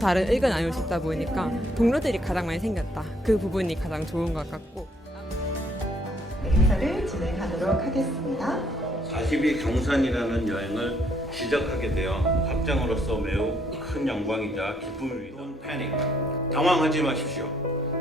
다른 의견 나눌 수 있다 보니까 동료들이 가장 많이 생겼다. 그 부분이 가장 좋은 것 같고 네, 행사를 진행하도록 하겠습니다. 40이 경산이라는 여행을 시작하게 되어 학장으로서 매우 큰 영광이자 기쁨입니다. Don't panic. 당황하지 마십시오.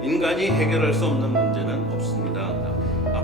인간이 해결할 수 없는 문제는 없습니다.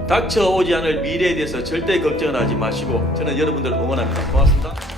닥쳐오지 않을 미래에 대해서 절대 걱정을 하지 마시고 저는 여러분들 응원합니다. 고맙습니다.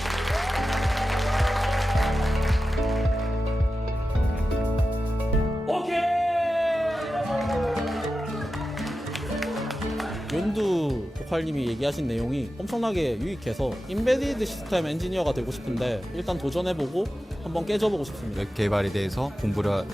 윤두 보컬님이 얘기하신 내용이 엄청나게 유익해서 인베디드 시스템 엔지니어가 되고 싶은데 일단 도전해보고 한번 깨져보고 싶습니다. 웹 개발에 대해서 공부를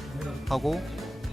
하고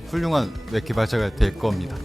훌륭한 웹 개발자가 될 겁니다.